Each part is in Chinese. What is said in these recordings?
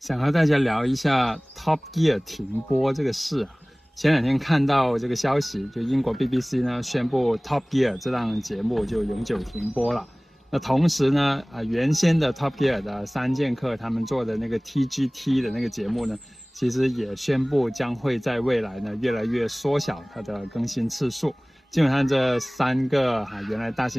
想和大家聊一下 Top Gear 停播这个事啊。前两天看到这个消息，就英国 BBC 呢宣布 Top Gear 这档节目就永久停播了。那同时呢，啊，原先的 Top Gear 的三剑客他们做的那个 TGT 的那个节目呢，其实也宣布将会在未来呢越来越缩小它的更新次数。基本上这三个哈，原来大猩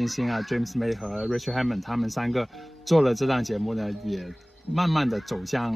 猩啊，James May 和 Richard Hammond 他们三个做了这档节目呢，也。慢慢的走向，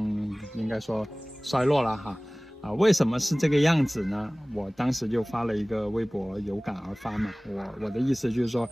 应该说衰落了哈，啊，为什么是这个样子呢？我当时就发了一个微博，有感而发嘛。我我的意思就是说，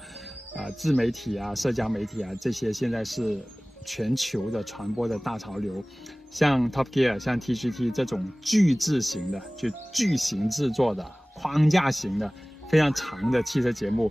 啊，自媒体啊，社交媒体啊，这些现在是全球的传播的大潮流。像 Top Gear、像 TGT 这种巨制型的，就巨型制作的框架型的非常长的汽车节目，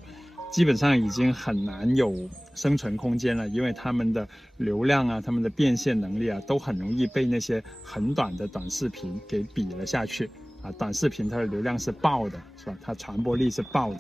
基本上已经很难有。生存空间了，因为他们的流量啊，他们的变现能力啊，都很容易被那些很短的短视频给比了下去啊。短视频它的流量是爆的，是吧？它传播力是爆的。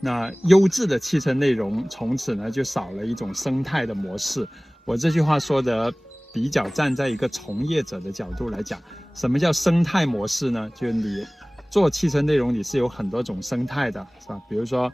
那优质的汽车内容从此呢就少了一种生态的模式。我这句话说的比较站在一个从业者的角度来讲，什么叫生态模式呢？就你做汽车内容，你是有很多种生态的，是吧？比如说。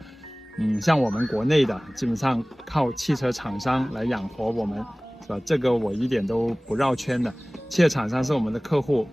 嗯，像我们国内的，基本上靠汽车厂商来养活我们，是吧？这个我一点都不绕圈的。汽车厂商是我们的客户，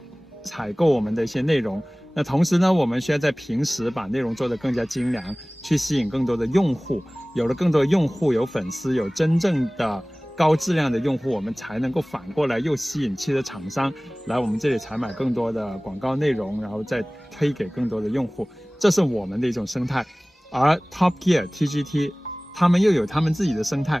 采购我们的一些内容。那同时呢，我们需要在平时把内容做得更加精良，去吸引更多的用户。有了更多用户，有粉丝，有真正的高质量的用户，我们才能够反过来又吸引汽车厂商来我们这里采买更多的广告内容，然后再推给更多的用户。这是我们的一种生态。而 Top Gear TGT，他们又有他们自己的生态。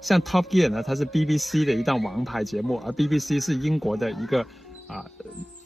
像 Top Gear 呢，它是 BBC 的一档王牌节目，而 BBC 是英国的一个啊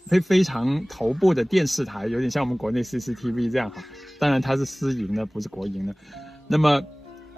非非常头部的电视台，有点像我们国内 CCTV 这样哈。当然它是私营的，不是国营的。那么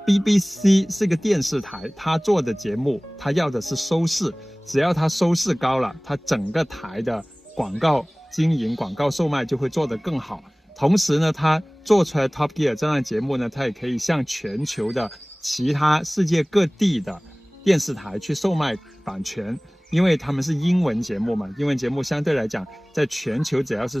BBC 是个电视台，它做的节目，它要的是收视，只要它收视高了，它整个台的广告经营、广告售卖就会做得更好。同时呢，它做出来 Top Gear 这档节目呢，它也可以向全球的其他世界各地的电视台去售卖版权，因为他们是英文节目嘛，英文节目相对来讲，在全球只要是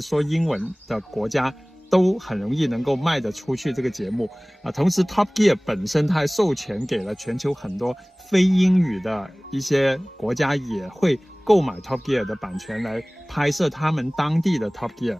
说英文的国家，都很容易能够卖得出去这个节目啊。同时，Top Gear 本身它还授权给了全球很多非英语的一些国家，也会购买 Top Gear 的版权来拍摄他们当地的 Top Gear。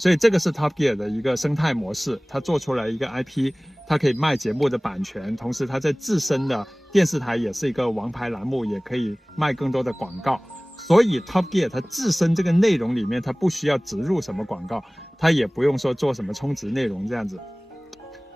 所以这个是 Top Gear 的一个生态模式，它做出来一个 IP，它可以卖节目的版权，同时它在自身的电视台也是一个王牌栏目，也可以卖更多的广告。所以 Top Gear 它自身这个内容里面，它不需要植入什么广告，它也不用说做什么充值内容这样子。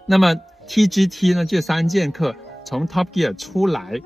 那么 TGT 呢，这三剑客从 Top Gear 出来，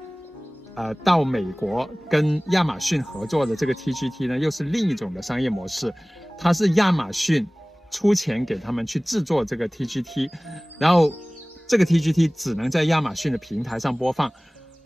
呃，到美国跟亚马逊合作的这个 TGT 呢，又是另一种的商业模式。它是亚马逊出钱给他们去制作这个 TGT，然后这个 TGT 只能在亚马逊的平台上播放，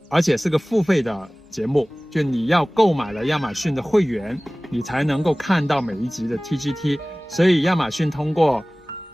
而且是个付费的节目，就你要购买了亚马逊的会员，你才能够看到每一集的 TGT。所以亚马逊通过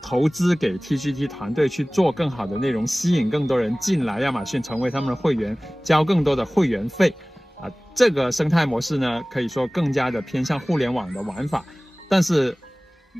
投资给 TGT 团队去做更好的内容，吸引更多人进来亚马逊成为他们的会员，交更多的会员费。啊，这个生态模式呢，可以说更加的偏向互联网的玩法。但是，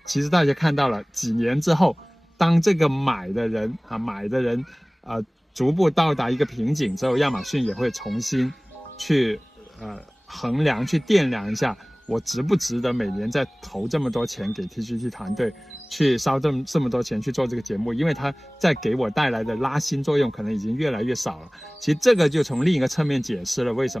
其实大家看到了，几年之后，当这个买的人啊，买的人啊，逐步到达一个瓶颈之后，亚马逊也会重新去呃衡量、去掂量一下，我值不值得每年再投这么多钱给 TGT 团队，去烧这么这么多钱去做这个节目，因为它在给我带来的拉新作用可能已经越来越少了。其实这个就从另一个侧面解释了为什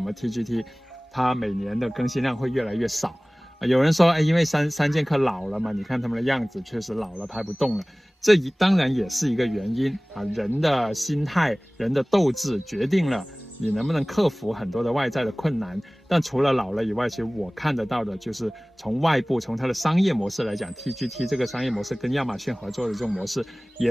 么 TGT 它每年的更新量会越来越少。啊，有人说，哎，因为三三剑客老了嘛，你看他们的样子确实老了，拍不动了。这一当然也是一个原因啊。人的心态、人的斗志决定了你能不能克服很多的外在的困难。但除了老了以外，其实我看得到的就是从外部、从它的商业模式来讲，TGT 这个商业模式跟亚马逊合作的这种模式也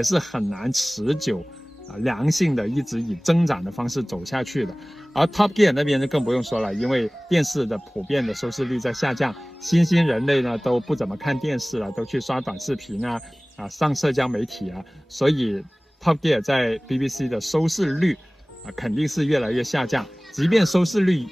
是很难持久。啊，良性的一直以增长的方式走下去的，而 Top Gear 那边就更不用说了，因为电视的普遍的收视率在下降，新兴人类呢都不怎么看电视了，都去刷短视频啊，啊上社交媒体啊，所以 Top Gear 在 BBC 的收视率啊肯定是越来越下降。即便收视率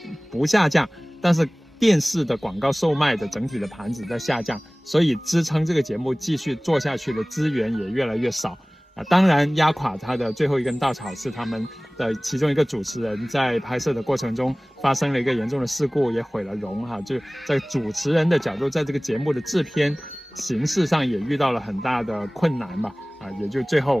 不下降，但是电视的广告售卖的整体的盘子在下降，所以支撑这个节目继续做下去的资源也越来越少啊。当然，压垮他的最后一根稻草是他们的其中一个主持人在拍摄的过程中发生了一个严重的事故，也毁了容哈。就在主持人的角度，在这个节目的制片形式上也遇到了很大的困难吧啊，也就最后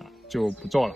啊就不做了。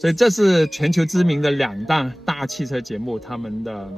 所以这是全球知名的两档大汽车节目，他们的。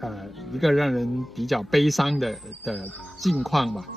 呃，一个让人比较悲伤的的境况吧。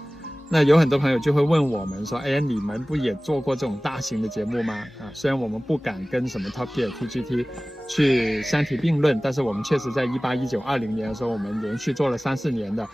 那有很多朋友就会问我们说：“哎，你们不也做过这种大型的节目吗？”啊，虽然我们不敢跟什么 Top Gear、TGT 去相提并论，但是我们确实在一八、一九、二零年的时候，我们连续做了三四年的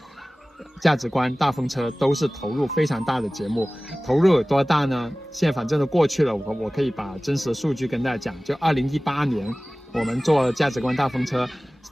价值观大风车，都是投入非常大的节目。投入有多大呢？现在反正都过去了，我我可以把真实的数据跟大家讲。就二零一八年，我们做价值观大风车。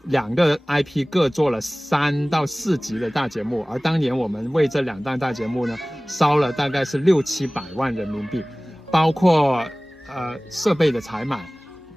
两个 IP 各做了三到四集的大节目，而当年我们为这两档大节目呢，烧了大概是六七百万人民币，包括呃设备的采买，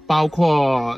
包括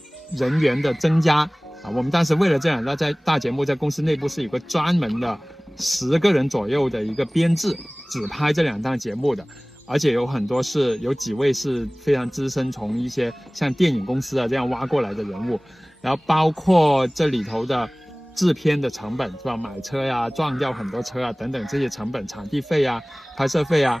人员的增加啊。我们当时为了这两档在大节目，在公司内部是有个专门的十个人左右的一个编制，只拍这两档节目的，而且有很多是有几位是非常资深，从一些像电影公司啊这样挖过来的人物。然后包括这里头的制片的成本是吧？买车呀，撞掉很多车啊，等等这些成本，场地费啊，拍摄费啊，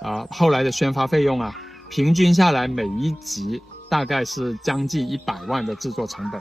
啊，后来的宣发费用啊，平均下来每一集大概是将近一百万的制作成本，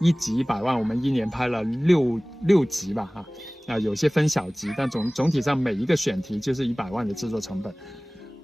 一集一百万，我们一年拍了六六集吧，哈，啊，有些分小集，但总总体上每一个选题就是一百万的制作成本，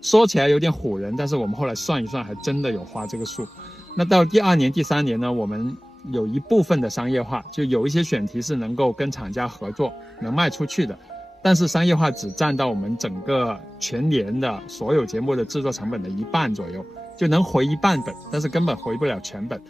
说起来有点唬人，但是我们后来算一算，还真的有花这个数。那到第二年、第三年呢，我们。有一部分的商业化，就有一些选题是能够跟厂家合作，能卖出去的，但是商业化只占到我们整个全年的所有节目的制作成本的一半左右，就能回一半本，但是根本回不了全本，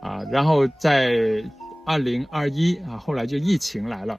啊，然后在二零二一啊，后来就疫情来了，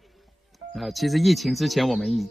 啊，其实疫情之前我们已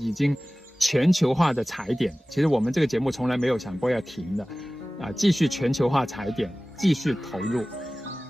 已经全球化的踩点，其实我们这个节目从来没有想过要停的，啊，继续全球化踩点，继续投入。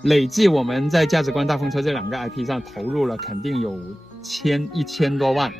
累计我们在价值观大风车这两个 IP 上投入了，肯定有千一千多万，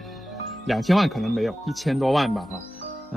两千万可能没有，一千多万吧，哈。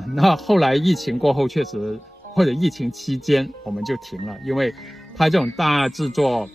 那后来疫情过后，确实或者疫情期间我们就停了，因为拍这种大制作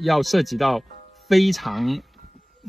要涉及到非常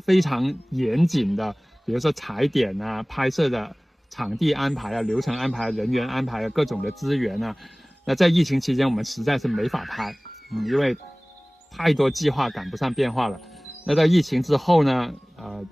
非常严谨的，比如说踩点啊、拍摄的场地安排啊、流程安排、人员安排啊、各种的资源啊。那在疫情期间，我们实在是没法拍，嗯，因为。太多计划赶不上变化了，那在疫情之后呢？呃，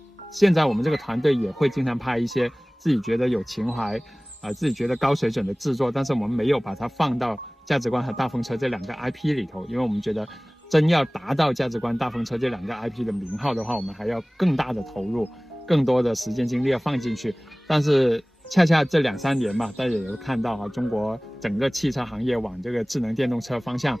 现在我们这个团队也会经常拍一些自己觉得有情怀，啊，自己觉得高水准的制作，但是我们没有把它放到价值观和大风车这两个 IP 里头，因为我们觉得真要达到价值观、大风车这两个 IP 的名号的话，我们还要更大的投入，更多的时间精力要放进去，但是。恰恰这两三年吧，大家也都看到哈，中国整个汽车行业往这个智能电动车方向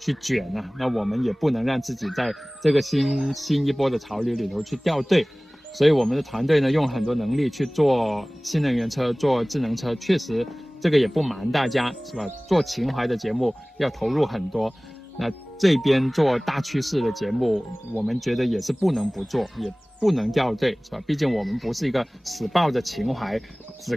去卷啊，那我们也不能让自己在这个新新一波的潮流里头去掉队，所以我们的团队呢，用很多能力去做新能源车、做智能车，确实这个也不瞒大家，是吧？做情怀的节目要投入很多，那这边做大趋势的节目，我们觉得也是不能不做，也。不能掉队，是吧？毕竟我们不是一个死抱着情怀，只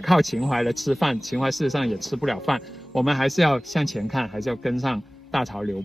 靠情怀来吃饭，情怀事实上也吃不了饭。我们还是要向前看，还是要跟上大潮流。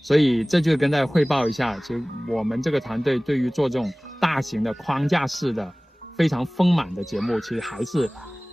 所以这就跟大家汇报一下，其实我们这个团队对于做这种大型的框架式的、非常丰满的节目，其实还是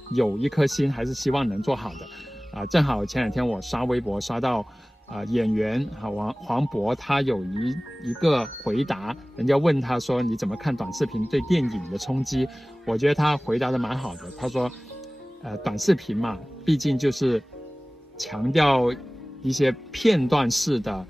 有一颗心，还是希望能做好的。啊，正好前两天我刷微博刷到。啊，演员啊，王黄渤他有一一个回答，人家问他说你怎么看短视频对电影的冲击？我觉得他回答的蛮好的。他说，呃，短视频嘛，毕竟就是强调一些片段式的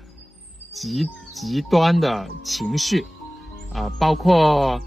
极极端的情绪，啊，包括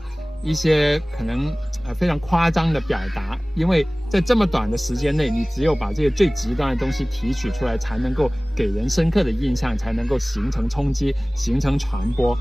一些可能非常夸张的表达，因为。在这么短的时间内，你只有把这些最极端的东西提取出来，才能够给人深刻的印象，才能够形成冲击、形成传播。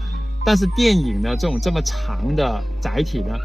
但是电影呢，这种这么长的载体呢，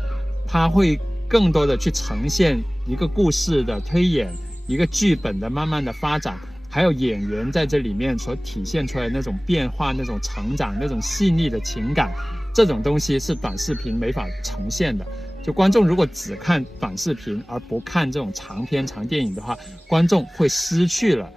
它会更多的去呈现一个故事的推演，一个剧本的慢慢的发展，还有演员在这里面所体现出来那种变化、那种成长、那种细腻的情感，这种东西是短视频没法呈现的。就观众如果只看短视频而不看这种长片、长电影的话，观众会失去了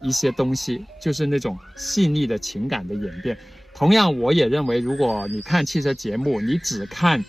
一些东西，就是那种细腻的情感的演变。同样，我也认为，如果你看汽车节目，你只看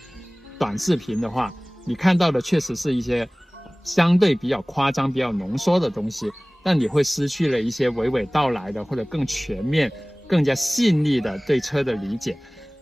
短视频的话，你看到的确实是一些相对比较夸张、比较浓缩的东西，但你会失去了一些娓娓道来的或者更全面、更加细腻的对车的理解。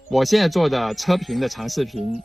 我现在做的车评的长视频。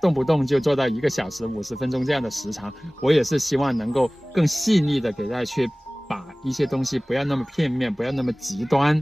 动不动就做到一个小时五十分钟这样的时长，我也是希望能够更细腻的给大家去把一些东西不要那么片面，不要那么极端，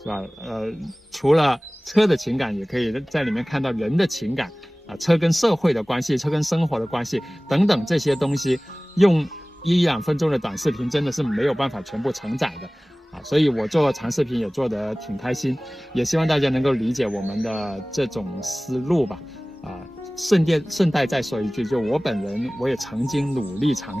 是吧？呃，除了车的情感，也可以在里面看到人的情感啊，车跟社会的关系，车跟生活的关系等等这些东西，用一两分钟的短视频真的是没有办法全部承载的啊，所以我做长视频也做得挺开心，也希望大家能够理解我们的这种思路吧。啊，顺便顺带再说一句，就我本人，我也曾经努力尝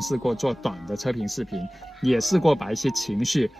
试过做短的车评视频，也试过把一些情绪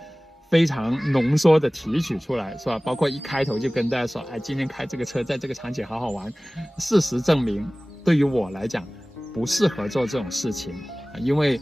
非常浓缩的提取出来，是吧？包括一开头就跟大家说，哎，今天开这个车，在这个场景好好玩。事实证明，对于我来讲，不适合做这种事情，因为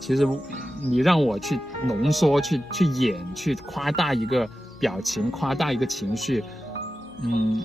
其实你让我去浓缩、去去演、去夸大一个表情、夸大一个情绪，嗯，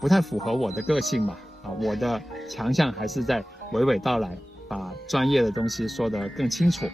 不太符合我的个性吧。啊，我的强项还是在娓娓道来，把专业的东西说得更清楚，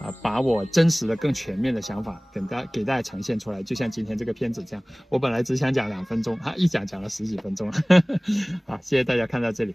啊，把我真实的、更全面的想法给大给大家呈现出来。就像今天这个片子这样，我本来只想讲两分钟，啊，一讲讲了十几分钟了，好，谢谢大家看到这里，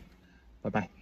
拜拜。